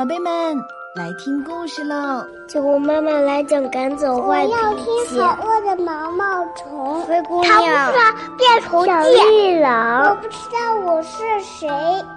宝贝们，来听故事喽！酒窝妈妈来讲赶走坏脾气。我要听好饿的毛毛虫。灰姑娘。他不是变虫小绿狼。我不知道我是谁。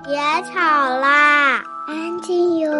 别吵啦，安静哟。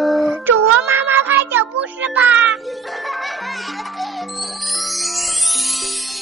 主播妈妈快讲故事吧。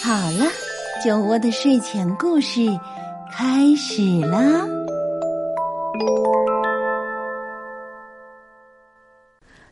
好了，酒窝的睡前故事开始啦。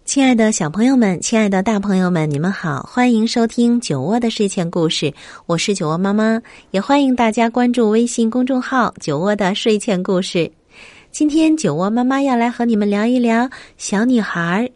亲爱的小朋友们，亲爱的大朋友们，你们好，欢迎收听酒窝的睡前故事，我是酒窝妈妈，也欢迎大家关注微信公众号“酒窝的睡前故事”。今天酒窝妈妈要来和你们聊一聊小女孩。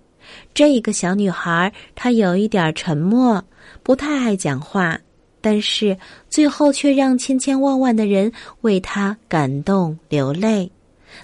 这一个小女孩她有一点沉默，不太爱讲话，但是最后却让千千万万的人为她感动流泪。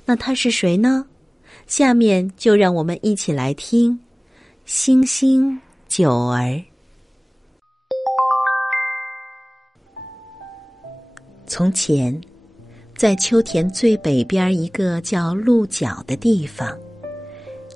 那她是谁呢？下面就让我们一起来听《星星九儿》。从前，在秋田最北边一个叫鹿角的地方，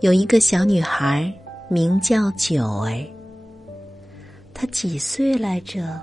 有一个小女孩，名叫九儿。她几岁来着？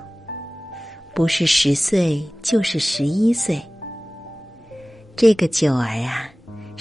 不是十岁，就是十一岁。这个九儿啊。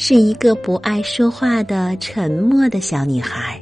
是一个不爱说话的沉默的小女孩。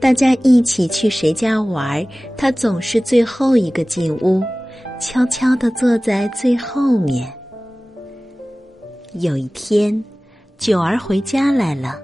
大家一起去谁家玩，她总是最后一个进屋，悄悄的坐在最后面。有一天，九儿回家来了，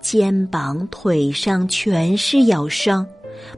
肩膀、腿上全是咬伤。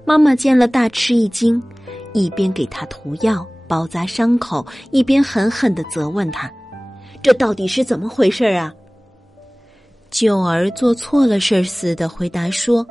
妈妈见了大吃一惊，一边给她涂药包扎伤口，一边狠狠的责问她。这到底是怎么回事啊？九儿做错了事似的回答说：“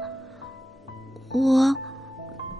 我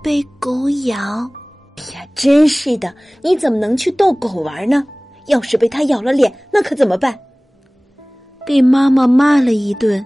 被狗咬。”哎呀，真是的！你怎么能去逗狗玩呢？要是被它咬了脸，那可怎么办？被妈妈骂了一顿，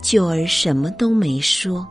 九儿什么都没说。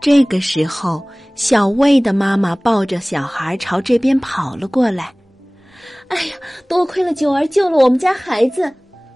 这个时候，小魏的妈妈抱着小孩朝这边跑了过来。哎呀，多亏了九儿救了我们家孩子！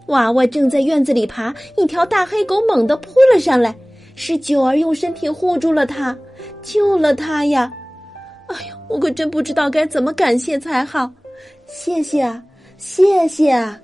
娃娃正在院子里爬，一条大黑狗猛地扑了上来，是九儿用身体护住了它，救了它呀！哎呀，我可真不知道该怎么感谢才好，谢谢啊，谢谢啊！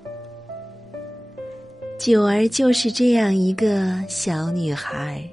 九儿就是这样一个小女孩。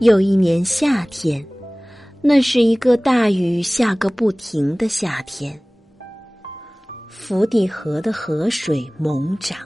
有一年夏天，那是一个大雨下个不停的夏天。福地河的河水猛涨，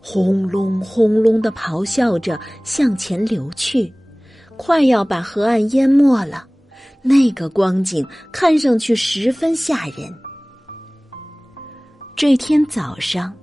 轰隆轰隆的咆哮着向前流去，快要把河岸淹没了。那个光景看上去十分吓人。这天早上，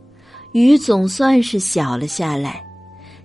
雨总算是小了下来。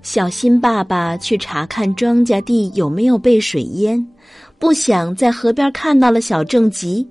小新爸爸去查看庄稼地有没有被水淹，不想在河边看到了小正吉。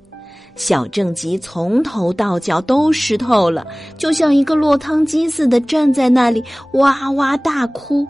小正吉从头到脚都湿透了，就像一个落汤鸡似的站在那里哇哇大哭。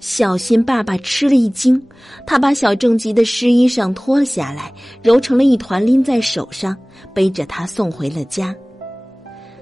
小新爸爸吃了一惊，他把小正吉的湿衣裳脱了下来，揉成了一团拎在手上，背着他送回了家。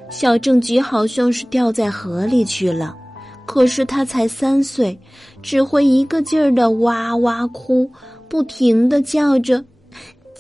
小正吉好像是掉在河里去了，可是他才三岁，只会一个劲儿的哇哇哭，不停的叫着。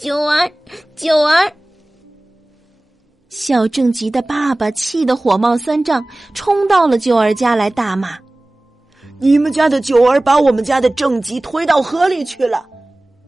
九儿，九儿！小正吉的爸爸气得火冒三丈，冲到了九儿家来大骂：“你们家的九儿把我们家的正吉推到河里去了。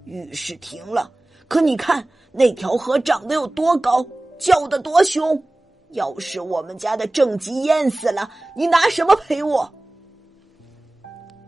雨是停了，可你看那条河涨得有多高，叫得多凶。要是我们家的正吉淹死了，你拿什么赔我？”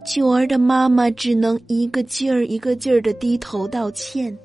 九儿的妈妈只能一个劲儿一个劲儿的低头道歉。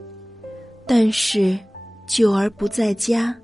但是，九儿不在家，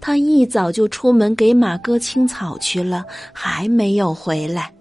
他一早就出门给马哥清草去了，还没有回来。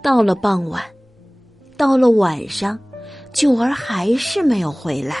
到了傍晚，到了晚上，九儿还是没有回来。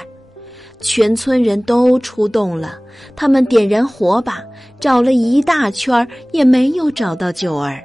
全村人都出动了，他们点燃火把，找了一大圈也没有找到九儿。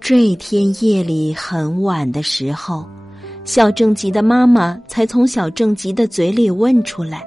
这天夜里很晚的时候。小正吉的妈妈才从小正吉的嘴里问出来：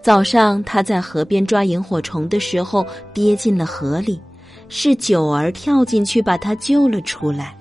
早上他在河边抓萤火虫的时候跌进了河里，是九儿跳进去把他救了出来。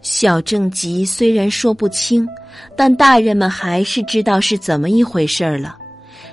小正吉虽然说不清，但大人们还是知道是怎么一回事儿了。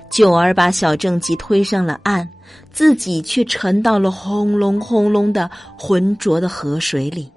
九儿把小正吉推上了岸，自己却沉到了轰隆轰隆的浑浊的河水里。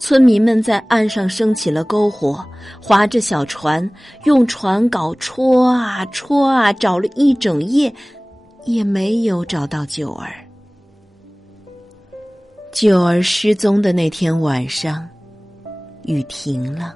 村民们在岸上升起了篝火，划着小船，用船镐戳啊戳啊，找了一整夜，也没有找到九儿。九儿失踪的那天晚上，雨停了，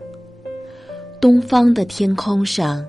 东方的天空上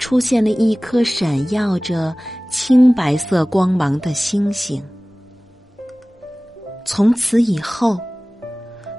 出现了一颗闪耀着青白色光芒的星星。从此以后。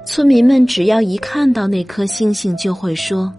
村民们只要一看到那颗星星，就会说：“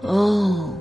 哦，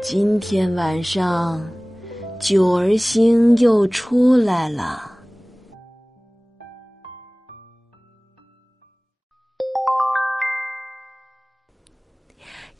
今天晚上九儿星又出来了。”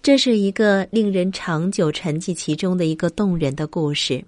这是一个令人长久沉寂其中的一个动人的故事。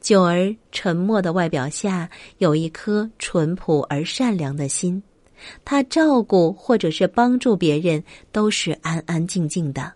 九儿沉默的外表下，有一颗淳朴而善良的心。他照顾或者是帮助别人，都是安安静静的。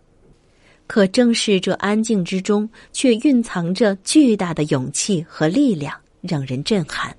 可正是这安静之中，却蕴藏着巨大的勇气和力量，让人震撼。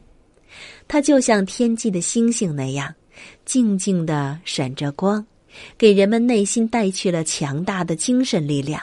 他就像天际的星星那样，静静的闪着光，给人们内心带去了强大的精神力量。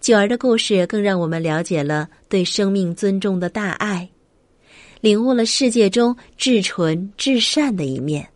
九儿的故事更让我们了解了对生命尊重的大爱。领悟了世界中至纯至善的一面。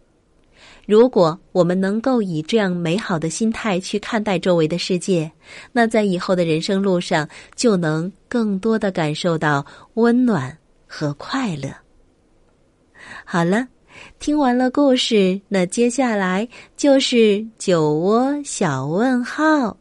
如果我们能够以这样美好的心态去看待周围的世界，那在以后的人生路上就能更多的感受到温暖和快乐。好了，听完了故事，那接下来就是酒窝小问号。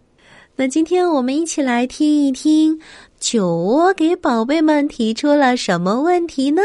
那今天我们一起来听一听。酒窝给宝贝们提出了什么问题呢？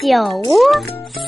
酒窝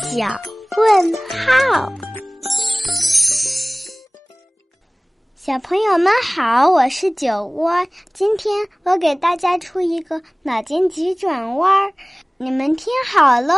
小问号，小朋友们好，我是酒窝。今天我给大家出一个脑筋急转弯，你们听好喽。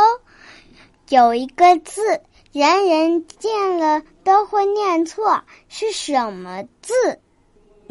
有一个字，人人见了都会念错，是什么字？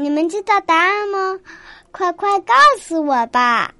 你们知道答案吗？快快告诉我吧！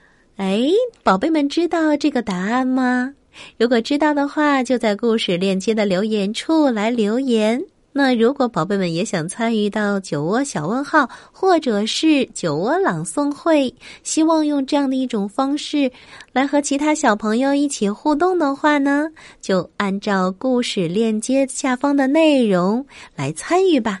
哎，宝贝们知道这个答案吗？如果知道的话，就在故事链接的留言处来留言。那如果宝贝们也想参与到酒窝小问号，或者是酒窝朗诵会，希望用这样的一种方式来和其他小朋友一起互动的话呢，就按照故事链接下方的内容来参与吧。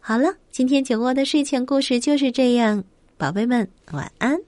好了，今天酒窝的睡前故事就是这样，宝贝们晚安。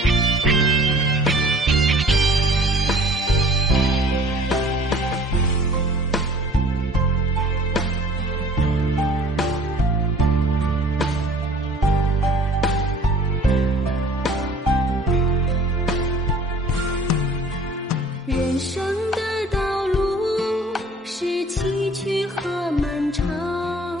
人生的道路是崎岖和漫长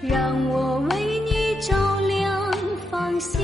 让我为你照亮方向。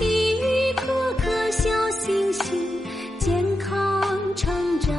一颗颗小星星健康成长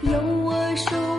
有我守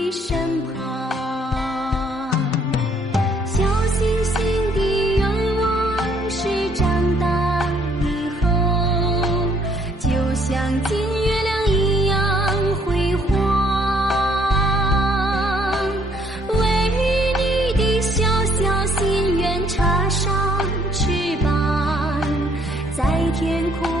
天空。